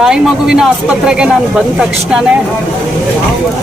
ತಾಯಿ ಮಗುವಿನ ಆಸ್ಪತ್ರೆಗೆ ನಾನು ಬಂದ ತಕ್ಷಣವೇ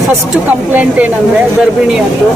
ಫಸ್ಟ್ ಕಂಪ್ಲೇಂಟ್ ಏನಂದರೆ ಗರ್ಭಿಣಿಯದ್ದು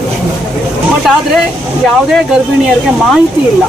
ಬಟ್ ಆದರೆ ಯಾವುದೇ ಗರ್ಭಿಣಿಯರಿಗೆ ಮಾಹಿತಿ ಇಲ್ಲ.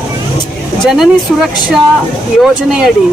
ಜನನಿ ಸುರಕ್ಷಾ ಯೋಜನೆಯಡಿ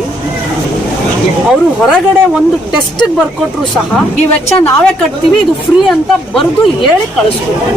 ಅವರು ಹೊರಗಡೆ ಒಂದು ಟೆಸ್ಟ್ಗೆ ಬರ್ಕೊಟ್ರು ಸಹ ಈ ವೆಚ್ಚ ನಾವೇ ಕಟ್ತೀವಿ, ಇದು ಫ್ರೀ ಅಂತ ಬರೆದು ಹೇಳಿ ಕಳಿಸ್ಬೇಕು.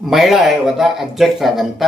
ಮಹಿಳಾ ಆಯೋಗದ ಅಧ್ಯಕ್ಷರಾದಂಥ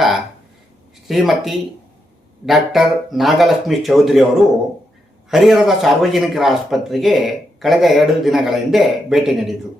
ಶ್ರೀಮತಿ ಡಾಕ್ಟರ್ ನಾಗಲಕ್ಷ್ಮಿ ಚೌಧರಿ ಅವರು ಹರಿಹರದ ಸಾರ್ವಜನಿಕರ ಆಸ್ಪತ್ರೆಗೆ ಕಳೆದ ಎರಡು ದಿನಗಳ ಹಿಂದೆ ಭೇಟಿ ನೀಡಿದರು.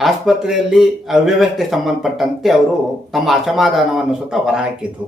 ಆಸ್ಪತ್ರೆಯಲ್ಲಿ ಅವ್ಯವಸ್ಥೆ ಸಂಬಂಧಪಟ್ಟಂತೆ ಅವರು ತಮ್ಮ ಅಸಮಾಧಾನವನ್ನು ಸ್ವತಃ ಹೊರಹಾಕಿದ್ರು.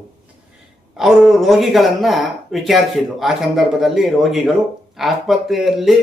ಅವರು ರೋಗಿಗಳನ್ನು ವಿಚಾರಿಸಿದರು. ಆ ಸಂದರ್ಭದಲ್ಲಿ ರೋಗಿಗಳು ಆಸ್ಪತ್ರೆಯಲ್ಲಿ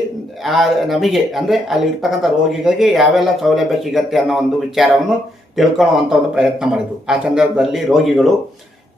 ನಮಗೆ, ಅಂದರೆ ಅಲ್ಲಿ ಇರ್ತಕ್ಕಂಥ ರೋಗಿಗಳಿಗೆ ಯಾವೆಲ್ಲ ಸೌಲಭ್ಯ ಸಿಗತ್ತೆ ಅನ್ನೋ ಒಂದು ವಿಚಾರವನ್ನು ತಿಳ್ಕೊಳ್ಳುವಂಥ ಒಂದು ಪ್ರಯತ್ನ ಮಾಡಿದ್ರು. ಆ ಸಂದರ್ಭದಲ್ಲಿ ರೋಗಿಗಳು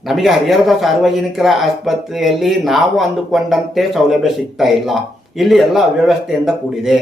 ನಮಗೆ ಹರಿಹರದ ಸಾರ್ವಜನಿಕರ ಆಸ್ಪತ್ರೆಯಲ್ಲಿ ನಾವು ಅಂದುಕೊಂಡಂತೆ ಸೌಲಭ್ಯ ಸಿಗ್ತಾ ಇಲ್ಲ. ಇಲ್ಲಿ ಎಲ್ಲ ಅವ್ಯವಸ್ಥೆಯಿಂದ ಕೂಡಿದೆ.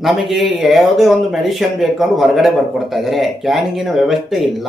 ನಮಗೆ ಯಾವುದೇ ಒಂದು ಮೆಡಿಸಿನ್ ಬೇಕಂದ್ರೂ ಹೊರಗಡೆ ಬರ್ಕೊಡ್ತಾ ಇದ್ದಾರೆ. ಕ್ಯಾನಿಂಗಿನ ವ್ಯವಸ್ಥೆ ಇಲ್ಲ.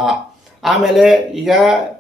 ಆಮೇಲೆ ಈಗ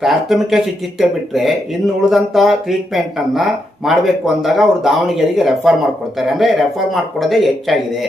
ಪ್ರಾಥಮಿಕ ಚಿಕಿತ್ಸೆ ಬಿಟ್ಟರೆ ಇನ್ನು ಉಳಿದಂಥ ಟ್ರೀಟ್ಮೆಂಟನ್ನು ಮಾಡಬೇಕು ಅಂದಾಗ ಅವರು ದಾವಣಗೆರೆಗೆ ರೆಫರ್ ಮಾಡಿಕೊಡ್ತಾರೆ. ಅಂದರೆ ರೆಫರ್ ಮಾಡಿಕೊಡೋದೇ ಹೆಚ್ಚಾಗಿದೆ.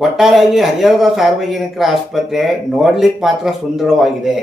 ಒಟ್ಟಾರೆಯಾಗಿ ಹರಿಹರದ ಸಾರ್ವಜನಿಕರ ಆಸ್ಪತ್ರೆ ನೋಡ್ಲಿಕ್ಕೆ ಮಾತ್ರ ಸುಂದರವಾಗಿದೆ.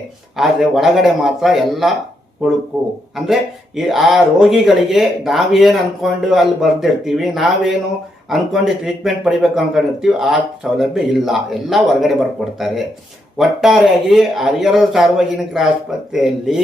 ಆದರೆ ಒಳಗಡೆ ಮಾತ್ರ ಎಲ್ಲ ಹುಡುಕು. ಅಂದರೆ ಈ ಆ ರೋಗಿಗಳಿಗೆ ನಾವೇನು ಅಂದ್ಕೊಂಡು ಅಲ್ಲಿ ಬರ್ದಿರ್ತೀವಿ, ನಾವೇನು ಅಂದ್ಕೊಂಡು ಟ್ರೀಟ್ಮೆಂಟ್ ಪಡಿಬೇಕು ಅಂದ್ಕೊಂಡಿರ್ತೀವಿ ಆ ಸೌಲಭ್ಯ ಇಲ್ಲ. ಎಲ್ಲ ಹೊರಗಡೆ ಬರ್ಕೊಡ್ತಾರೆ. ಒಟ್ಟಾರೆಯಾಗಿ ಹರಿಹರದ ಸಾರ್ವಜನಿಕರ ಆಸ್ಪತ್ರೆಯಲ್ಲಿ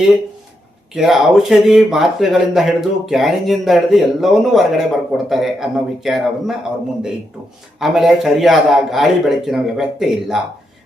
ಕೆ ಔಷಧಿ ಮಾತ್ರೆಗಳಿಂದ ಹಿಡಿದು, ಕ್ಯಾನಿಂಗಿಂದ ಹಿಡಿದು ಎಲ್ಲವನ್ನೂ ಹೊರಗಡೆ ಬರ್ಕೊಡ್ತಾರೆ ಅನ್ನೋ ವಿಚಾರವನ್ನು ಅವ್ರ ಮುಂದೆ ಇಟ್ಟು. ಆಮೇಲೆ ಸರಿಯಾದ ಗಾಳಿ ಬೆಳಕಿನ ವ್ಯವಸ್ಥೆ ಇಲ್ಲ.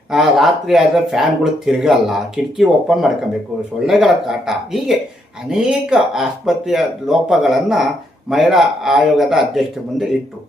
ಆ, ರಾತ್ರಿ ಆದರೆ ಫ್ಯಾನ್ಗಳು ತಿರುಗಲ್ಲ ಕಿಟಕಿ ಓಪನ್ ಮಾಡ್ಕೊಬೇಕು ಸೊಳ್ಳೆಗಳ ಕಾಟ. ಹೀಗೆ ಅನೇಕ ಆಸ್ಪತ್ರೆಯ ಲೋಪಗಳನ್ನು ಮಹಿಳಾ ಆಯೋಗದ ಅಧ್ಯಕ್ಷರ ಮುಂದೆ ಇಟ್ಟು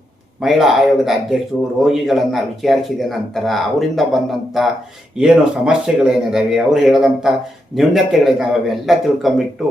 ಮಹಿಳಾ ಆಯೋಗದ ಅಧ್ಯಕ್ಷರು ರೋಗಿಗಳನ್ನು ವಿಚಾರಿಸಿದ ನಂತರ ಅವರಿಂದ ಬಂದಂಥ ಏನು ಸಮಸ್ಯೆಗಳೇನಿದ್ದಾವೆ ಅವರು ಹೇಳಿದಂಥ ನ್ಯೂನ್ಯತೆಗಳಿದ್ದಾವೆ ಎಲ್ಲ ತಿಳ್ಕೊಂಬಿಟ್ಟು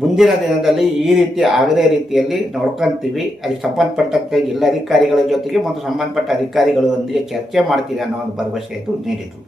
ಮುಂದಿನ ದಿನದಲ್ಲಿ ಈ ರೀತಿ ಆಗದೇ ರೀತಿಯಲ್ಲಿ ನೋಡ್ಕೊಂತೀವಿ. ಅಲ್ಲಿ ಸಂಬಂಧಪಟ್ಟಂತೆ ಜಿಲ್ಲಾಧಿಕಾರಿಗಳ ಜೊತೆಗೆ ಮತ್ತು ಸಂಬಂಧಪಟ್ಟ ಅಧಿಕಾರಿಗಳೊಂದಿಗೆ ಚರ್ಚೆ ಮಾಡ್ತೀವಿ ಅನ್ನೋ ಒಂದು ಭರವಸೆಯನ್ನು ನೀಡಿದರು.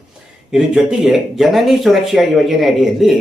ಇದ್ರ ಜೊತೆಗೆ ಜನನಿ ಸುರಕ್ಷಾ ಯೋಜನೆ ಅಡಿಯಲ್ಲಿ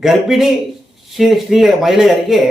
ಗರ್ಭಿಣಿ ಸ್ತ್ರೀ ಮಹಿಳೆಯರಿಗೆ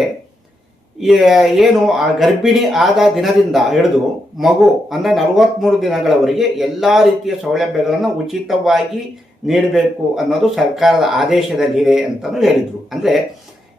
ಏನು ಆ ಗರ್ಭಿಣಿ ಆದ ದಿನದಿಂದ ಹಿಡಿದು ಮಗು ಅಂದರೆ ನಲವತ್ತ್ಮೂರು ದಿನಗಳವರೆಗೆ ಎಲ್ಲ ರೀತಿಯ ಸೌಲಭ್ಯಗಳನ್ನು ಉಚಿತವಾಗಿ ನೀಡಬೇಕು ಅನ್ನೋದು ಸರ್ಕಾರದ ಆದೇಶದಲ್ಲಿದೆ ಅಂತಲೂ ಹೇಳಿದರು. ಅಂದರೆ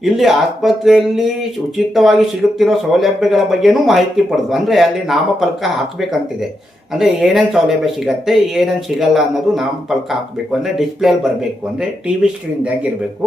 ಇಲ್ಲಿ ಆಸ್ಪತ್ರೆಯಲ್ಲಿ ಉಚಿತವಾಗಿ ಸಿಗುತ್ತಿರೋ ಸೌಲಭ್ಯಗಳ ಬಗ್ಗೆನೂ ಮಾಹಿತಿ ಪಡೆದು, ಅಂದರೆ ಅಲ್ಲಿ ನಾಮಫಲಕ ಹಾಕಬೇಕಂತಿದೆ. ಅಂದರೆ ಏನೇನು ಸೌಲಭ್ಯ ಸಿಗತ್ತೆ, ಏನೇನು ಸಿಗಲ್ಲ ಅನ್ನೋದು ನಾಮಫಲಕ ಹಾಕಬೇಕು. ಅಂದರೆ ಡಿಸ್ಪ್ಲೇಲಿ ಬರಬೇಕು, ಅಂದರೆ ಟಿ ವಿ ಸ್ಕ್ರೀನ್ದಾಗ ಇರಬೇಕು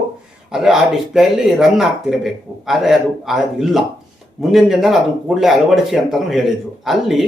ಆದರೆ ಆ ಡಿಸ್ಪ್ಲೇಯಲ್ಲಿ ರನ್ ಆಗ್ತಿರಬೇಕು. ಆದರೆ ಅದು ಅದು ಇಲ್ಲ. ಮುಂದಿನ ದಿನದಲ್ಲಿ ಅದನ್ನು ಕೂಡಲೇ ಅಳವಡಿಸಿ ಅಂತಲೂ ಹೇಳಿದರು. ಅಲ್ಲಿ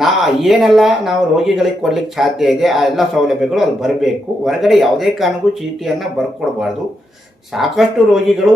ನಾ, ಏನೆಲ್ಲ ನಾವು ರೋಗಿಗಳಿಗೆ ಕೊಡ್ಲಿಕ್ಕೆ ಸಾಧ್ಯ ಇದೆ, ಆ ಎಲ್ಲ ಸೌಲಭ್ಯಗಳು ಅಲ್ಲಿ ಬರಬೇಕು. ಹೊರಗಡೆ ಯಾವುದೇ ಕಾರಣಕ್ಕೂ ಚೀಟಿಯನ್ನು ಬರ್ಕೊಡ್ಬಾರ್ದು. ಸಾಕಷ್ಟು ರೋಗಿಗಳು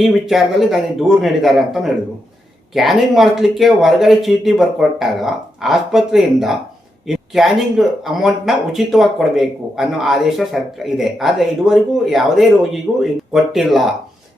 ಈ ವಿಚಾರದಲ್ಲಿ ನನಗೆ ದೂರು ನೀಡಿದ್ದಾರೆ ಅಂತ ಹೇಳಿದರು. ಕ್ಯಾನಿಂಗ್ ಮಾಡಿಸ್ಲಿಕ್ಕೆ ಹೊರಗಡೆ ಚೀಟಿ ಬರ್ಕೊಟ್ಟಾಗ ಆಸ್ಪತ್ರೆಯಿಂದ ಈ ಕ್ಯಾನಿಂಗ್ ಅಮೌಂಟ್ನ ಉಚಿತವಾಗಿ ಕೊಡಬೇಕು ಅನ್ನೋ ಆದೇಶ ಸರ್ಕ, ಇದೆ. ಆದರೆ ಇದುವರೆಗೂ ಯಾವುದೇ ರೋಗಿಗೂ ಕೊಟ್ಟಿಲ್ಲ.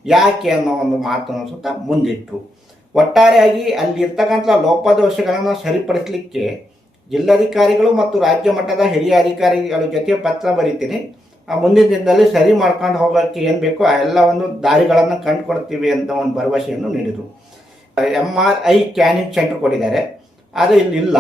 ಯಾಕೆ ಅನ್ನೋ ಒಂದು ಮಾತನ್ನು ಸುತ್ತ ಮುಂದಿಟ್ಟರು ಒಟ್ಟಾರೆಯಾಗಿ ಅಲ್ಲಿರ್ತಕ್ಕಂಥ ಲೋಪದೋಷಗಳನ್ನು ಸರಿಪಡಿಸಲಿಕ್ಕೆ ಜಿಲ್ಲಾಧಿಕಾರಿಗಳು ಮತ್ತು ರಾಜ್ಯ ಮಟ್ಟದ ಹಿರಿಯ ಅಧಿಕಾರಿಗಳ ಜೊತೆ ಪತ್ರ ಬರೀತೀನಿ. ಮುಂದಿನ ದಿನದಲ್ಲಿ ಸರಿ ಮಾಡ್ಕೊಂಡು ಹೋಗೋಕ್ಕೆ ಏನು ಬೇಕೋ ಆ ಎಲ್ಲ ಒಂದು ದಾರಿಗಳನ್ನು ಕಂಡುಕೊಡ್ತೀವಿ ಅಂತ ಒಂದು ಭರವಸೆಯನ್ನು ನೀಡಿದರು. M R I scanning centre ಕೊಟ್ಟಿದ್ದಾರೆ. ಆದರೆ ಇಲ್ಲಿ ಇಲ್ಲ.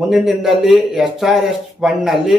ಮುಂದಿನ ದಿನದಲ್ಲಿ ಎಸ್ ಆರ್ ಎಸ್ ಫಂಡ್ನಲ್ಲಿ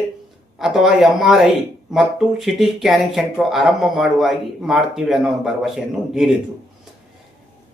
ಅಥವಾ ಎಂ ಆರ್ ಐ ಮತ್ತು ಸಿಟಿ ಸ್ಕ್ಯಾನಿಂಗ್ ಸೆಂಟರ್ ಆರಂಭ ಮಾಡುವಾಗಿ ಮಾಡ್ತೀವಿ ಅನ್ನೋ ಒಂದು ಭರವಸೆಯನ್ನು ನೀಡಿದರು.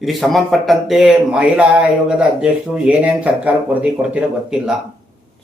ಇದಕ್ಕೆ ಸಂಬಂಧಪಟ್ಟಂತೆ ಮಹಿಳಾ ಆಯೋಗದ ಅಧ್ಯಕ್ಷರು ಏನೇನು ಸರ್ಕಾರ ವರದಿ ಕೊಡ್ತೀರೋ ಗೊತ್ತಿಲ್ಲ.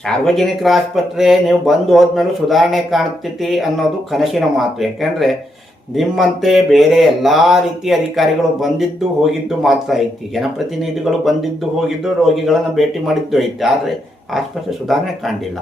ಸಾರ್ವಜನಿಕರ ಆಸ್ಪತ್ರೆ, ನೀವು ಬಂದು ಹೋದ್ಮೇಲೆ ಸುಧಾರಣೆ ಕಾಣ್ತೈತಿ ಅನ್ನೋದು ಕನಸಿನ ಮಾತು. ಯಾಕೆಂದರೆ ನಿಮ್ಮಂತೆ ಬೇರೆ ಎಲ್ಲ ರೀತಿಯ ಅಧಿಕಾರಿಗಳು ಬಂದಿದ್ದು ಹೋಗಿದ್ದು ಮಾತ್ರ ಐತಿ. ಜನಪ್ರತಿನಿಧಿಗಳು ಬಂದಿದ್ದು ಹೋಗಿದ್ದು ರೋಗಿಗಳನ್ನು ಭೇಟಿ ಮಾಡಿದ್ದು ಐತಿ. ಆದರೆ ಆಸ್ಪತ್ರೆ ಸುಧಾರಣೆ ಕಾಣಲಿಲ್ಲ.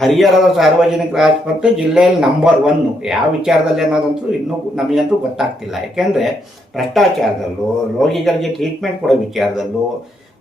ಹರಿಹರದ ಸಾರ್ವಜನಿಕರ ಆಸ್ಪತ್ರೆ ಜಿಲ್ಲೆಯಲ್ಲಿ ನಂಬರ್ ಒನ್ನು ಯಾವ ವಿಚಾರದಲ್ಲಿ ಅನ್ನೋದಂತೂ ಇನ್ನೂ ನಮಗಂತೂ ಗೊತ್ತಾಗ್ತಿಲ್ಲ. ಯಾಕೆಂದರೆ ಭ್ರಷ್ಟಾಚಾರದಲ್ಲೂ, ರೋಗಿಗಳಿಗೆ ಟ್ರೀಟ್ಮೆಂಟ್ ಕೊಡೋ ವಿಚಾರದಲ್ಲೂ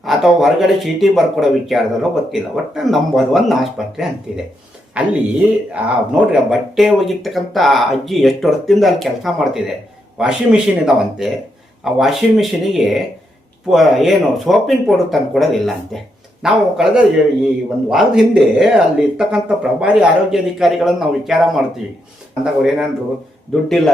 ಅಥವಾ ಹೊರಗಡೆ ಚೀಟಿ ಬರ್ಕೊಡೋ ವಿಚಾರದಲ್ಲೂ ಗೊತ್ತಿಲ್ಲ. ಒಟ್ಟು ನಂಬರ್ ಒನ್ ಆಸ್ಪತ್ರೆ ಅಂತಿದೆ. ಅಲ್ಲಿ, ಆ, ನೋಡ್ರಿ, ಆ ಬಟ್ಟೆ ಒಗಿತಕ್ಕಂಥ ಅಜ್ಜಿ ಎಷ್ಟು ವರ್ಷದಿಂದ ಅಲ್ಲಿ ಕೆಲಸ ಮಾಡ್ತಿದೆ. ವಾಷಿಂಗ್ ಮಿಷಿನ್ ಇದಾವಂತೆ. ಆ ವಾಷಿಂಗ್ ಮಿಷಿನಿಗೆ ಪ- ಏನು ಸೋಪಿನ ಪೌಡರ್ ತಂದು ಕೊಡೋದಿಲ್ಲ ಅಂತೆ. ನಾವು ಕಳೆದ, ಈ- ಒಂದು ವಾರದ ಹಿಂದೆ ಅಲ್ಲಿ ಇರ್ತಕ್ಕಂಥ ಪ್ರಭಾರಿ ಆರೋಗ್ಯ ಅಧಿಕಾರಿಗಳನ್ನು ನಾವು ವಿಚಾರ ಮಾಡ್ತೀವಿ. ಅಂದಾಗ ಅವ್ರು ಏನಂದ್ರು, ದುಡ್ಡಿಲ್ಲ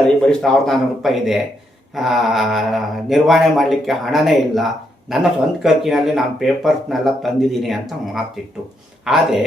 ರೀ, ಬರೀ ಸಾವಿರದ ನಾನ್ನೂರು ರೂಪಾಯಿ ಇದೆ. ನಿರ್ವಹಣೆ ಮಾಡಲಿಕ್ಕೆ ಹಣನೇ ಇಲ್ಲ. ನನ್ನ ಸ್ವಂತ ಖರ್ಚಿನಲ್ಲಿ ನಾನು ಪೇಪರ್ಸ್ನೆಲ್ಲ ತಂದಿದ್ದೀನಿ ಅಂತ ಮಾತಿತ್ತು ಆದರೆ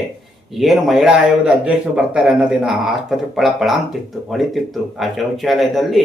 ಏನು ಮಹಿಳಾ ಆಯೋಗದ ಅಧ್ಯಕ್ಷರು ಬರ್ತಾರೆ ಅನ್ನೋದಿನ ಆಸ್ಪತ್ರೆ ಪಳ ಪಳ ಅಂತಿತ್ತು, ಹೊಳಿತಿತ್ತು. ಆ ಶೌಚಾಲಯದಲ್ಲಿ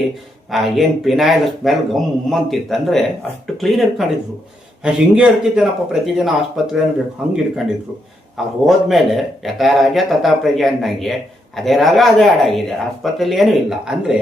ಏನು ಪಿನಾಯಿಲ್ ಸ್ಮೆಲ್ ಗಮ್ ಅಂತಿತ್ತು. ಅಂದರೆ ಅಷ್ಟು ಕ್ಲೀನ್ ಇಟ್ಕೊಂಡಿದ್ರು. ಹಿಂಗೆ ಇರ್ತಿದ್ದೇನಪ್ಪ, ಪ್ರತಿದಿನ ಆಸ್ಪತ್ರೆ ಬೇಕು, ಹಂಗೆ ಇಟ್ಕೊಂಡಿದ್ರು. ಅವ್ರು ಹೋದ್ಮೇಲೆ ಯಥಾ ರಾಜ ತಥಾ ಪ್ರಜೆ ಅನ್ನಂಗೆ ಅದೇ ರಾಗ ಅದೇ ಹಾಡಾಗಿದೆ. ಆಸ್ಪತ್ರೆಯಲ್ಲಿ ಏನೂ ಇಲ್ಲ. ಅಂದರೆ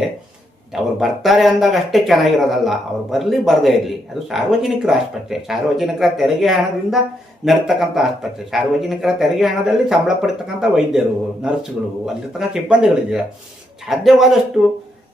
ಅವ್ರು ಬರ್ತಾರೆ ಅಂದಾಗ ಅಷ್ಟೇ ಚೆನ್ನಾಗಿರೋದಲ್ಲ. ಅವ್ರು ಬರಲಿ, ಬರದೇ ಇರಲಿ. ಅದು ಸಾರ್ವಜನಿಕರ ಆಸ್ಪತ್ರೆ. ಸಾರ್ವಜನಿಕರ ತೆರಿಗೆ ಹಣದಿಂದ ನಡ್ತಕ್ಕಂಥ ಆಸ್ಪತ್ರೆ. ಸಾರ್ವಜನಿಕರ ತೆರಿಗೆ ಹಣದಲ್ಲಿ ಸಂಬಳ ಪಡಿತಕ್ಕಂಥ ವೈದ್ಯರು, ನರ್ಸ್ಗಳು, ಅಲ್ಲಿರ್ತಕ್ಕಂಥ ಸಿಬ್ಬಂದಿಗಳಿದ್ದಾರೆ ಸಾಧ್ಯವಾದಷ್ಟು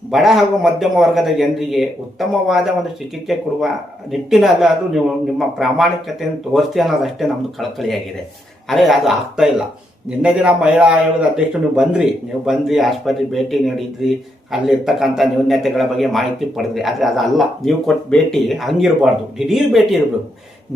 ಬಡ ಹಾಗೂ ಮಧ್ಯಮ ವರ್ಗದ ಜನರಿಗೆ ಉತ್ತಮವಾದ ಒಂದು ಚಿಕಿತ್ಸೆ ಕೊಡುವ ನಿಟ್ಟಿನಲ್ಲ ನೀವು ನಿಮ್ಮ ಪ್ರಾಮಾಣಿಕತೆಯನ್ನು ತೋರಿಸಿ ಅನ್ನೋದಷ್ಟೇ ನಮ್ಮದು ಕಳಕಳಿಯಾಗಿದೆ. ಆದರೆ ಅದು ಆಗ್ತಾ ಇಲ್ಲ. ನಿನ್ನೆ ದಿನ ಮಹಿಳಾ ಆಯೋಗದ ಅಧ್ಯಕ್ಷರು ನೀವು ಬಂದ್ರಿ. ನೀವು ಬಂದ್ರಿ, ಆಸ್ಪತ್ರೆಗೆ ಭೇಟಿ ನೀಡಿದ್ರಿ, ಅಲ್ಲಿರ್ತಕ್ಕಂಥ ನ್ಯೂನ್ಯತೆಗಳ ಬಗ್ಗೆ ಮಾಹಿತಿ ಪಡೆದ್ರಿ. ಆದರೆ ಅದಲ್ಲ. ನೀವು ಕೊಟ್ಟು ಭೇಟಿ ಹಂಗಿರಬಾರ್ದು. ದಿಢೀರ್ ಭೇಟಿ ಇರಬೇಕು.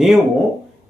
ನೀವು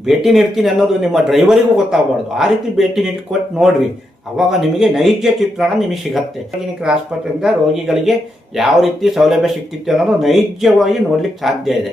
ಭೇಟಿ ನೀಡ್ತೀನಿ ಅನ್ನೋದು ನಿಮ್ಮ ಡ್ರೈವರಿಗೂ ಗೊತ್ತಾಗಬಾರ್ದು. ಆ ರೀತಿ ಭೇಟಿ ನೀಡಿ ಕೊಟ್ಟು ನೋಡ್ರಿ. ಅವಾಗ ನಿಮಗೆ ನೈಜ ಚಿತ್ರಣ ನಿಮಗೆ ಸಿಗತ್ತೆ. ಸಾರ್ವಜನಿಕರ ಆಸ್ಪತ್ರೆಯಿಂದ ರೋಗಿಗಳಿಗೆ ಯಾವ ರೀತಿ ಸೌಲಭ್ಯ ಸಿಗ್ತಿತ್ತು ಅನ್ನೋದು ನೈಜವಾಗಿ ನೋಡ್ಲಿಕ್ಕೆ ಸಾಧ್ಯ ಇದೆ.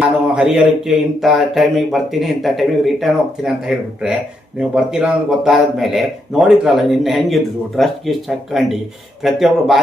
ನಾನು ಹರಿಹರಕ್ಕೆ ಇಂಥ ಟೈಮಿಗೆ ಬರ್ತೀನಿ, ಇಂಥ ಟೈಮಿಗೆ ರಿಟರ್ನ್ ಹೋಗ್ತೀನಿ ಅಂತ ಹೇಳಿಬಿಟ್ರೆ, ನೀವು ಬರ್ತೀರ ಅನ್ನೋದು ಗೊತ್ತಾದ ಮೇಲೆ ನೋಡಿದ್ರಲ್ಲ ನಿನ್ನೆ ಹೆಂಗಿದ್ರು ಡ್ರೆಸ್ ಗೀಸ್ ಹಾಕೊಂಡು ಪ್ರತಿಯೊಬ್ಬರು ಬಾ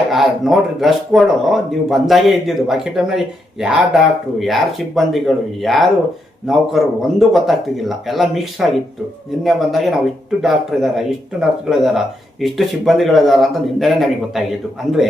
ನೋಡ್ರಿ ಡ್ರೆಸ್ ಕೋಡು ನೀವು ಬಂದಾಗೆ ಇದ್ದಿದ್ದು. ಬಾಕಿ ಟೈಮಲ್ಲಿ ಯಾರು ಡಾಕ್ಟ್ರು ಯಾರು ಸಿಬ್ಬಂದಿಗಳು, ಯಾರು ನೌಕರರು, ಒಂದೂ ಗೊತ್ತಾಗ್ತಿದ್ದಿಲ್ಲ. ಎಲ್ಲ ಮಿಕ್ಸ್ ಆಗಿತ್ತು. ನಿನ್ನೆ ಬಂದಾಗ ನಾವು ಇಷ್ಟು ಡಾಕ್ಟ್ರ್ ಇದ್ದಾರೆ ಇಷ್ಟು ನರ್ಸ್ಗಳಿದ್ದಾರೆ ಇಷ್ಟು ಸಿಬ್ಬಂದಿಗಳಿದ್ದಾರೆ ಅಂತ ನಿನ್ನೆ ನಮಗೆ ಗೊತ್ತಾಗಿದ್ದು. ಅಂದರೆ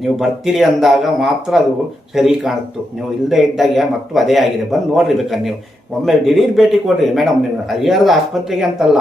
ನೀವು ಬರ್ತೀರಿ ಅಂದಾಗ ಮಾತ್ರ ಅದು ಸರಿ ಕಾಣಿಸ್ತು ನೀವು ಇಲ್ಲದೆ ಇದ್ದಾಗ ಮತ್ತು ಅದೇ ಆಗಿದೆ. ಬಂದು ನೋಡ್ರಿ ಬೇಕಾದ್ರೆ ನೀವು. ಒಮ್ಮೆ ದಿಢೀರ್ ಭೇಟಿ ಕೊಡ್ರಿ. ಮೇಡಮ್, ನೀವು ಹರಿಹರದ ಆಸ್ಪತ್ರೆಗೆ ಅಂತಲ್ಲ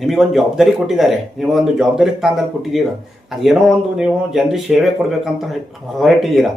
ನಿಮಗೊಂದು ಜವಾಬ್ದಾರಿ ಕೊಟ್ಟಿದ್ದಾರೆ. ನೀವು ಒಂದು ಜವಾಬ್ದಾರಿ ಸ್ಥಾನದಲ್ಲಿ ಕೊಟ್ಟಿದ್ದೀರ. ಅದೇನೋ ಒಂದು ನೀವು ಜನರಿಗೆ ಸೇವೆ ಕೊಡಬೇಕಂತ ಹೊರಟಿದ್ದೀರ.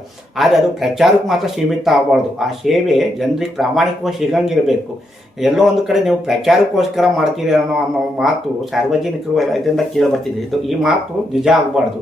ಆದರೆ ಅದು ಪ್ರಚಾರಕ್ಕೆ ಮಾತ್ರ ಸೀಮಿತ ಆಗಬಾರ್ದು. ಆ ಸೇವೆ ಜನರಿಗೆ ಪ್ರಾಮಾಣಿಕವಾಗಿ ಸಿಗಂಗಿರಬೇಕು. ಎಲ್ಲೋ ಒಂದು ಕಡೆ ನೀವು ಪ್ರಚಾರಕ್ಕೋಸ್ಕರ ಮಾಡ್ತೀರಿ ಅನ್ನೋ ಅನ್ನೋ ಮಾತು ಸಾರ್ವಜನಿಕರು ಇದರಿಂದ ಕೇಳಿ ಬರ್ತಿದೆ. ಇದು ಈ ಮಾತು ನಿಜ ಆಗಬಾರ್ದು.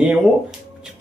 ನೀವು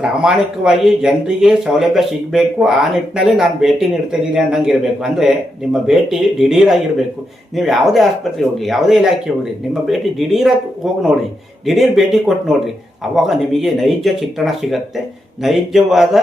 ಪ್ರಾಮಾಣಿಕವಾಗಿ ಜನರಿಗೆ ಸೌಲಭ್ಯ ಸಿಗಬೇಕು, ಆ ನಿಟ್ಟಿನಲ್ಲಿ ನಾನು ಭೇಟಿ ನೀಡ್ತಾ ಇದ್ದೀನಿ ಅನ್ನಂಗೆ ಇರಬೇಕು ಅಂದರೆ ನಿಮ್ಮ ಭೇಟಿ ದಿಢೀರಾಗಿರಬೇಕು. ನೀವು ಯಾವುದೇ ಆಸ್ಪತ್ರೆಗೆ ಹೋಗಿ ಯಾವುದೇ ಇಲಾಖೆ ಹೋಗಿ ನಿಮ್ಮ ಭೇಟಿ ದಿಢೀರಾಗಿ ಹೋಗಿ ನೋಡಿ. ದಿಢೀರ್ ಭೇಟಿ ಕೊಟ್ಟು ನೋಡಿರಿ. ಅವಾಗ ನಿಮಗೆ ನೈಜ ಚಿತ್ರಣ ಸಿಗತ್ತೆ, ನೈಜವಾದ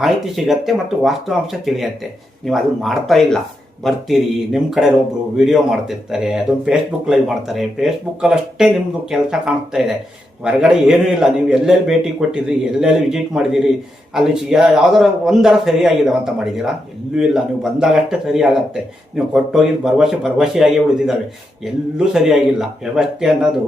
ಮಾಹಿತಿ ಸಿಗತ್ತೆ ಮತ್ತು ವಾಸ್ತವಾಂಶ ತಿಳಿಯತ್ತೆ. ನೀವು ಅದನ್ನು ಮಾಡ್ತಾ ಇಲ್ಲ. ಬರ್ತೀರಿ ನಿಮ್ಮ ಕಡೆ ಒಬ್ಬರು ವಿಡಿಯೋ ಮಾಡ್ತಿರ್ತಾರೆ ಅದನ್ನು ಫೇಸ್ಬುಕ್ ಲೈವ್ ಮಾಡ್ತಾರೆ. ಫೇಸ್ಬುಕ್ಕಲ್ಲಿ ಅಷ್ಟೇ ನಿಮ್ಮದು ಕೆಲಸ ಕಾಣಿಸ್ತಾ ಇದೆ. ಹೊರಗಡೆ ಏನೂ ಇಲ್ಲ, ನೀವು ಎಲ್ಲೆಲ್ಲಿ ಭೇಟಿ ಕೊಟ್ಟಿದ್ರಿ, ಎಲ್ಲೆಲ್ಲಿ ವಿಸಿಟ್ ಮಾಡಿದ್ದೀರಿ ಅಲ್ಲಿ ಯಾವ್ದಾರ ಒಂದರ ಸರಿಯಾಗಿದೆ ಅಂತ ಮಾಡಿದ್ದೀರಾ ಎಲ್ಲೂ ಇಲ್ಲ, ನೀವು ಬಂದಾಗಷ್ಟೇ ಸರಿಯಾಗತ್ತೆ ನೀವು ಕೊಟ್ಟೋಗಿದ್ದು ಭರವಸೆ ಭರವಸೆಯಾಗಿ ಉಳಿದಿದ್ದಾವೆ. ಎಲ್ಲೂ ಸರಿಯಾಗಿಲ್ಲ ವ್ಯವಸ್ಥೆ ಅನ್ನೋದು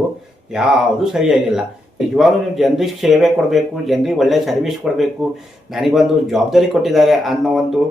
ಯಾವುದೂ ಸರಿಯಾಗಿಲ್ಲ ನಿಜವಾಗ್ಲೂ ನೀವು ಜನರಿಗೆ ಸೇವೆ ಕೊಡಬೇಕು, ಜನರಿಗೆ ಒಳ್ಳೆ ಸರ್ವಿಸ್ ಕೊಡಬೇಕು. ನನಗೊಂದು ಜವಾಬ್ದಾರಿ ಕೊಟ್ಟಿದ್ದಾರೆ ಅನ್ನೋ ಒಂದು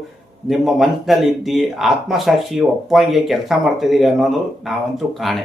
ನಿಮ್ಮ ಮನಸ್ಸಿನಲ್ಲಿ ಇದ್ದಿ ಆತ್ಮಸಾಕ್ಷಿ ಒಪ್ಪಂಗೆ ಕೆಲಸ ಮಾಡ್ತಿದ್ದೀರಿ ಅನ್ನೋದು ನಾವಂತೂ ಕಾಣೆ.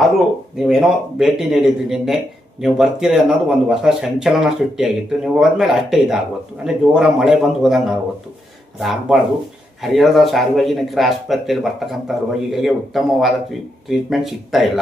ಆದರೂ ನೀವೇನೋ ಭೇಟಿ ನೀಡಿದ್ರಿ ನಿನ್ನೆ, ನೀವು ಬರ್ತೀರಿ ಅನ್ನೋದು ಒಂದು ಹೊಸ ಸಂಚಲನ ಸೃಷ್ಟಿಯಾಗಿತ್ತು. ನೀವು ಹೋದ್ಮೇಲೆ ಅಷ್ಟೇ ಇದಾಗುವತ್ತು ಅಂದರೆ ಜೋರ ಮಳೆ ಬಂದು ಹೋದಂಗೆ ಆಗುವತ್ತು ಅದಾಗಬಾರ್ದು ಹರಿಹರದ ಸಾರ್ವಜನಿಕರ ಆಸ್ಪತ್ರೆಯಲ್ಲಿ ಬರ್ತಕ್ಕಂಥ ರೋಗಿಗಳಿಗೆ ಉತ್ತಮವಾದ ಟ್ರೀಟ್ಮೆಂಟ್ ಸಿಗ್ತಾ ಇಲ್ಲ.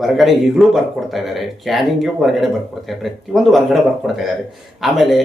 ಹೊರಗಡೆ ಈಗಲೂ ಬರ್ಕೊಡ್ತಾ ಇದ್ದಾರೆ. ಸ್ಕ್ಯಾನಿಂಗಿಗೂ ಹೊರಗಡೆ ಬರ್ಕೊಡ್ತಾರೆ ಪ್ರತಿಯೊಂದು ಹೊರಗಡೆ ಬರ್ಕೊಡ್ತಾ ಇದ್ದಾರೆ. ಆಮೇಲೆ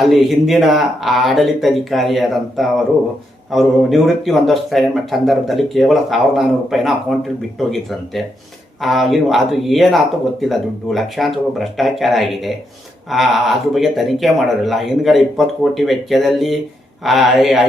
ಅಲ್ಲಿ ಹಿಂದಿನ ಆಡಳಿತಾಧಿಕಾರಿಯಾದಂಥ ಅವರು ಅವರು ನಿವೃತ್ತಿ ಹೊಂದೋ ಸಂದರ್ಭದಲ್ಲಿ ಕೇವಲ ಸಾವಿರದ ನಾನ್ನೂರು ರೂಪಾಯಿನ ಅಕೌಂಟಲ್ಲಿ ಬಿಟ್ಟು ಹೋಗಿದ್ರಂತೆ ಅದು ಏನಾಯ್ತು ಗೊತ್ತಿಲ್ಲ ದುಡ್ಡು, ಲಕ್ಷಾಂತರ ಭ್ರಷ್ಟಾಚಾರ ಆಗಿದೆ. ಅದ್ರ ಬಗ್ಗೆ ತನಿಖೆ ಮಾಡೋರಿಲ್ಲ. ಹಿಂದ್ಗಡೆ ಇಪ್ಪತ್ತು ಕೋಟಿ ವೆಚ್ಚದಲ್ಲಿ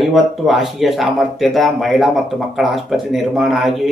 ಐವತ್ತು ಹಾಸಿಗೆ ಸಾಮರ್ಥ್ಯದ ಮಹಿಳಾ ಮತ್ತು ಮಕ್ಕಳ ಆಸ್ಪತ್ರೆ ನಿರ್ಮಾಣ ಆಗಿ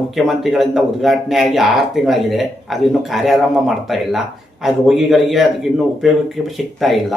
ಮುಖ್ಯಮಂತ್ರಿಗಳಿಂದ ಉದ್ಘಾಟನೆ ಆಗಿ ಆರು ತಿಂಗಳಾಗಿದೆ. ಅದು ಕಾರ್ಯಾರಂಭ ಮಾಡ್ತಾ ಇಲ್ಲ. ಆ ರೋಗಿಗಳಿಗೆ ಅದಕ್ಕಿನ್ನೂ ಉಪಯೋಗಕ್ಕೆ ಸಿಗ್ತಾ ಇಲ್ಲ.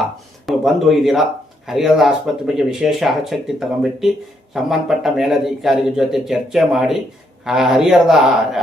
ಬಂದು ಹೋಗಿದ್ದೀರಾ? ಹರಿಹರದ ಆಸ್ಪತ್ರೆ ಬಗ್ಗೆ ವಿಶೇಷ ಆಸಕ್ತಿ ತಗೊಂಬಿಟ್ಟು ಸಂಬಂಧಪಟ್ಟ ಮೇಲಧಿಕಾರಿಗಳ ಜೊತೆ ಚರ್ಚೆ ಮಾಡಿ, ಆ ಹರಿಹರದ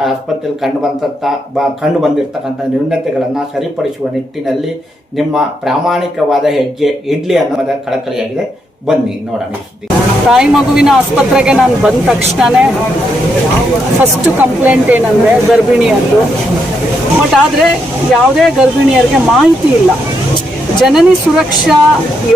ಆಸ್ಪತ್ರೆಯಲ್ಲಿ ಕಂಡು ಬಂದಂಥ ಬ, ಕಂಡು ಬಂದಿರತಕ್ಕಂಥ ನ್ಯೂನತೆಗಳನ್ನು ಸರಿಪಡಿಸುವ ನಿಟ್ಟಿನಲ್ಲಿ ನಿಮ್ಮ ಪ್ರಾಮಾಣಿಕವಾದ ಹೆಜ್ಜೆ ಇಡ್ಲಿ ಅನ್ನೋದ ಕಳಕಳಿಯಾಗಿದೆ. ಬನ್ನಿ, ನೋಡೋಣ ತಾಯಿ ಮಗುವಿನ ಆಸ್ಪತ್ರೆಗೆ ನಾನು ಬಂದ ತಕ್ಷಣನೇ ಫಸ್ಟ್ ಕಂಪ್ಲೇಂಟ್ ಏನಂದರೆ ಗರ್ಭಿಣಿಯದ್ದು. ಬಟ್ ಆದರೆ ಯಾವುದೇ ಗರ್ಭಿಣಿಯರಿಗೆ ಮಾಹಿತಿ ಇಲ್ಲ. ಜನನಿ ಸುರಕ್ಷಾ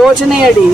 ಯೋಜನೆಯಡಿ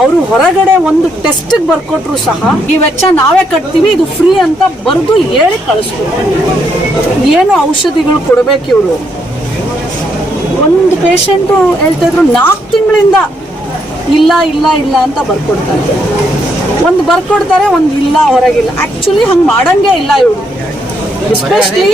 ಅವರು ಹೊರಗಡೆ ಒಂದು ಟೆಸ್ಟ್ಗೆ ಬರ್ಕೊಟ್ರು ಸಹ, ಈ ವೆಚ್ಚ ನಾವೇ ಕಟ್ತೀವಿ, ಇದು ಫ್ರೀ ಅಂತ ಬರೆದು ಹೇಳಿ ಕಳಿಸ್ಬೇಕು. ಏನು ಔಷಧಿಗಳು ಕೊಡಬೇಕು ಇವರು? ಒಂದು ಪೇಷಂಟು ಹೇಳ್ತಾ ಇದ್ರು, ನಾಲ್ಕು ತಿಂಗಳಿಂದ ಇಲ್ಲ ಇಲ್ಲ ಇಲ್ಲ ಅಂತ ಬರ್ಕೊಡ್ತಾರೆ. ಒಂದು ಬರ್ಕೊಡ್ತಾರೆ, ಒಂದು ಇಲ್ಲ, ಹೊರಗಿಲ್ಲ. ಆ್ಯಕ್ಚುಲಿ ಹಂಗೆ ಮಾಡಂಗೆ ಇಲ್ಲ ಇವರು. ಎಸ್ಪೆಷಲಿ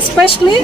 ಎಸ್ಪೆಷಲಿ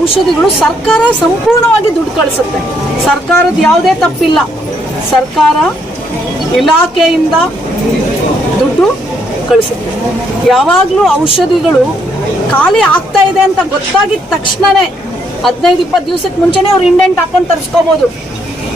ಔಷಧಿಗಳು ಸರ್ಕಾರ ಸಂಪೂರ್ಣವಾಗಿ ದುಡ್ಡು ಕಳಿಸುತ್ತೆ. ಸರ್ಕಾರದ ಯಾವುದೇ ತಪ್ಪಿಲ್ಲ. ಸರ್ಕಾರ ಇಲಾಖೆಯಿಂದ ದುಡ್ಡು ಕಳಿಸುತ್ತೆ. ಯಾವಾಗಲೂ ಔಷಧಿಗಳು ಖಾಲಿ ಆಗ್ತಾ ಇದೆ ಅಂತ ಗೊತ್ತಾಗಿದ್ದ ತಕ್ಷಣನೇ ಹದಿನೈದು ಇಪ್ಪತ್ತು ದಿವಸಕ್ಕೆ ಮುಂಚೆನೇ ಅವ್ರು ಇಂಡೆಂಟ್ ಹಾಕೊಂಡು ತರಿಸ್ಕೋಬೋದು.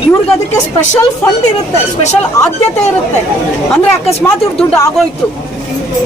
ಇವ್ರಿಗೆ ಅದಕ್ಕೆ ಸ್ಪೆಷಲ್ ಫಂಡ್ ಇರುತ್ತೆ. ಸ್ಪೆಷಲ್ ಆದ್ಯತೆ ಇರುತ್ತೆ. ಅಂದರೆ ಅಕಸ್ಮಾತ್ ಇವ್ರ ದುಡ್ಡು ಆಗೋಯ್ತು.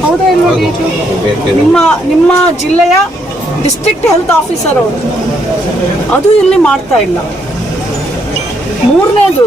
ಹೌದಾ ನಿಮ್ಮ ನಿಮ್ಮ ಜಿಲ್ಲೆಯ ಡಿಸ್ಟ್ರಿಕ್ಟ್ ಹೆಲ್ತ್ ಆಫೀಸರ್ ಅವರು. ಅದು ಇಲ್ಲಿ ಮಾಡ್ತಾ ಇಲ್ಲ. ಮೂರನೇದು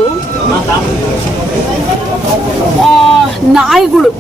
ನಾಯಿಗಳು.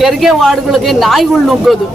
ಹೆರಿಗೆ ವಾರ್ಡ್ಗಳಿಗೆ ನಾಯಿಗಳು ನುಗ್ಗೋದು.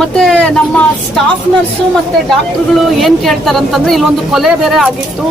ಮತ್ತೆ ನಮ್ಮ ಸ್ಟಾಫ್ ನರ್ಸು ಮತ್ತೆ ಡಾಕ್ಟರ್ಗಳು ಏನ್ ಕೇಳ್ತಾರಂತಂದ್ರೆ ಇಲ್ಲೊಂದು ಕೊಲೆ ಬೇರೆ ಆಗಿತ್ತು.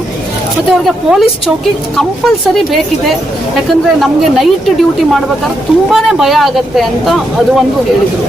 ಮತ್ತೆ ಅವ್ರಿಗೆ ಪೊಲೀಸ್ ಚೌಕಿ ಕಂಪಲ್ಸರಿ ಬೇಕಿದೆ. ಯಾಕಂದ್ರೆ ನಮಗೆ ನೈಟ್ ಡ್ಯೂಟಿ ಮಾಡ್ಬೇಕಾದ್ರೆ ತುಂಬಾನೇ ಭಯ ಆಗತ್ತೆ ಅಂತ ಅದು ಒಂದು ಹೇಳಿದ್ರು.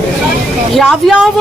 ಯಾವ್ಯಾವ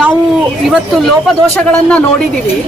ನಾವು ಇವತ್ತು ಲೋಪದೋಷಗಳನ್ನ ನೋಡಿದೀವಿ,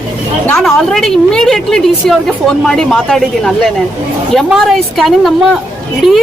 ನಾನು ಆಲ್ರೆಡಿ ಇಮ್ಮಿಡಿಯೇಟ್ಲಿ ಡಿ ಸಿ ಅವ್ರಿಗೆ ಫೋನ್ ಮಾಡಿ ಮಾತಾಡಿದ್ದೀನಿ ಅಲ್ಲೇನೆ. ಎಂ ಆರ್ ಐ ಸ್ಕ್ಯಾನಿಂಗ್ ನಮ್ಮ ಇಡೀ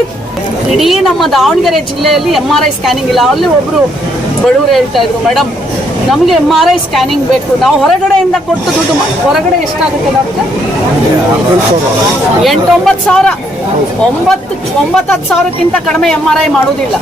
ಇಡೀ ನಮ್ಮ ದಾವಣಗೆರೆ ಜಿಲ್ಲೆಯಲ್ಲಿ ಎಂ ಆರ್ ಐ ಸ್ಕ್ಯಾನಿಂಗ್ ಇಲ್ಲ. ಅಲ್ಲಿ ಒಬ್ರು ಬಡವರು ಹೇಳ್ತಾ ಇದ್ರು ಮೇಡಮ್ ನಮಗೆ ಎಂ ಆರ್ ಐ ಸ್ಕ್ಯಾನಿಂಗ್ ಬೇಕು. ನಾವು ಹೊರಗಡೆಯಿಂದ ಕೊಟ್ಟು ದುಡ್ಡು ಹೊರಗಡೆ ಎಷ್ಟಾಗುತ್ತೆ ಡಾಕ್ಟರ್? ಎಂಟೊಂಬತ್ತು ಸಾವಿರ. ಒಂಬತ್ತು ಒಂಬತ್ತು ಸಾವಿರಕ್ಕಿಂತ ಕಡಿಮೆ ಎಂ ಆರ್ ಐ ಮಾಡೋದಿಲ್ಲ.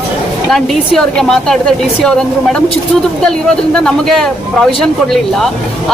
ನಾನು ಡಿ ಸಿ ಅವ್ರಿಗೆ ಮಾತಾಡಿದೆ ಡಿ ಸಿ ಅವ್ರು ಅಂದ್ರು ಮೇಡಮ್ ಚಿತ್ರದುರ್ಗದಲ್ಲಿ ಇರೋದ್ರಿಂದ ನಮಗೆ ಪ್ರಾವಿಷನ್ ಕೊಡಲಿಲ್ಲ.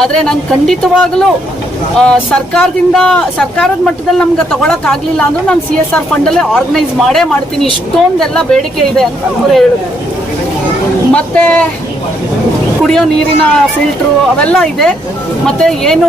ಆದರೆ ನಾನು ಖಂಡಿತವಾಗಲೂ ಸರ್ಕಾರದಿಂದ, ಸರ್ಕಾರದ ಮಟ್ಟದಲ್ಲಿ ನಮ್ಗೆ ತಗೊಳಕ್ಕಾಗಲಿಲ್ಲ ಅಂದ್ರೂ ನಾನು ಸಿ ಎಸ್ ಆರ್ ಫಂಡಲ್ಲೇ ಆರ್ಗನೈಸ್ ಮಾಡೇ ಮಾಡ್ತೀನಿ. ಇಷ್ಟೊಂದೆಲ್ಲ ಬೇಡಿಕೆ ಇದೆ ಅಂತ ಅವರು ಹೇಳಿದ್ರು. ಮತ್ತೆ ಕುಡಿಯೋ ನೀರಿನ ಫಿಲ್ಟ್ರು ಅವೆಲ್ಲ ಇದೆ. ಮತ್ತೆ ಏನು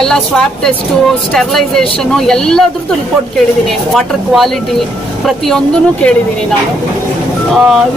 ಎಲ್ಲ ಸ್ವಾಪ್ ಟೆಸ್ಟು ಸ್ಟೆರಿಲೈಸೇಷನು ಎಲ್ಲದ್ರದ್ದು ರಿಪೋರ್ಟ್ ಕೇಳಿದ್ದೀನಿ. ವಾಟರ್ ಕ್ವಾಲಿಟಿ ಪ್ರತಿಯೊಂದೂ ಕೇಳಿದ್ದೀನಿ ನಾನು.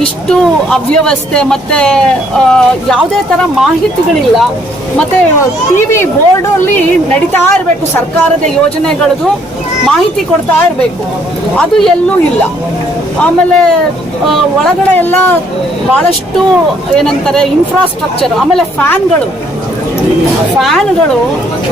ಇಷ್ಟು ಅವ್ಯವಸ್ಥೆ ಮತ್ತೆ ಯಾವುದೇ ಥರ ಮಾಹಿತಿಗಳಿಲ್ಲ. ಮತ್ತೆ ಟಿ ವಿ ಬೋರ್ಡಲ್ಲಿ ನಡೀತಾ ಇರಬೇಕು, ಸರ್ಕಾರದ ಯೋಜನೆಗಳದು ಮಾಹಿತಿ ಕೊಡ್ತಾ ಇರಬೇಕು. ಅದು ಎಲ್ಲೂ ಇಲ್ಲ. ಆಮೇಲೆ ಒಳಗಡೆ ಎಲ್ಲ ಬಹಳಷ್ಟು ಏನಂತಾರೆ ಇನ್ಫ್ರಾಸ್ಟ್ರಕ್ಚರ್ ಆಮೇಲೆ ಫ್ಯಾನ್ಗಳು. ಫ್ಯಾನ್ಗಳು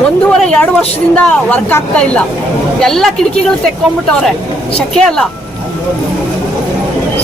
ಒಂದೂವರೆ, ಎರಡು ವರ್ಷದಿಂದ ವರ್ಕ್ ಆಗ್ತಾ ಇಲ್ಲ. ಎಲ್ಲ ಕಿಟಕಿಗಳು ತೆಕ್ಕೊಂಡ್ಬಿಟ್ಟವ್ರೆ. ಶಕೆ ಅಲ್ಲ.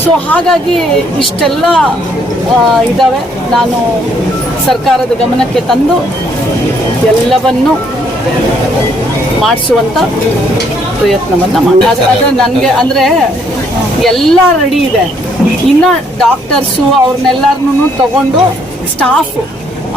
ಸೊ ಹಾಗಾಗಿ ಇಷ್ಟೆಲ್ಲ ಇದ್ದಾವೆ ನಾನು ಸರ್ಕಾರದ ಗಮನಕ್ಕೆ ತಂದು ಎಲ್ಲವನ್ನು ಮಾಡಿಸುವಂಥ ಪ್ರಯತ್ನವನ್ನು ಮಾಡಿ ಅದು ನನಗೆ ಅಂದರೆ ಎಲ್ಲ ರೆಡಿ ಇದೆ. ಇನ್ನು ಡಾಕ್ಟರ್ಸು ಅವ್ರನ್ನೆಲ್ಲರನ್ನೂ ತಗೊಂಡು ಸ್ಟಾಫ್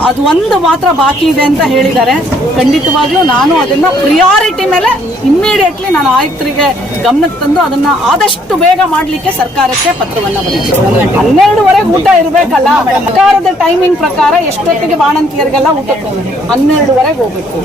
ಅದು ಒಂದು ಮಾತ್ರ ಬಾಕಿ ಇದೆ ಅಂತ ಹೇಳಿದ್ದಾರೆ. ಖಂಡಿತವಾಗ್ಲೂ ನಾನು ಅದನ್ನ ಪ್ರಿಯಾರಿಟಿ ಮೇಲೆ ಇಮ್ಮಿಡಿಯೇಟ್ಲಿ ನಾನು ಆಯುಕ್ತರಿಗೆ ಗಮನಕ್ಕೆ ತಂದು ಅದನ್ನ ಆದಷ್ಟು ಬೇಗ ಮಾಡಲಿಕ್ಕೆ ಸರ್ಕಾರಕ್ಕೆ ಪತ್ರವನ್ನ ಬರೀತೀನಿ ಹನ್ನೆರಡುವರೆಗೆ ಊಟ ಇರಬೇಕಲ್ಲ ಸರ್ಕಾರದ ಟೈಮಿಂಗ್ ಪ್ರಕಾರ ಎಷ್ಟೊತ್ತಿಗೆ ಬಾಣಂತಿಯರಿಗೆಲ್ಲ ಊಟಕ್ಕೆ ಹನ್ನೆರಡುವರೆಗೆ ಹೋಗ್ಬೇಕು.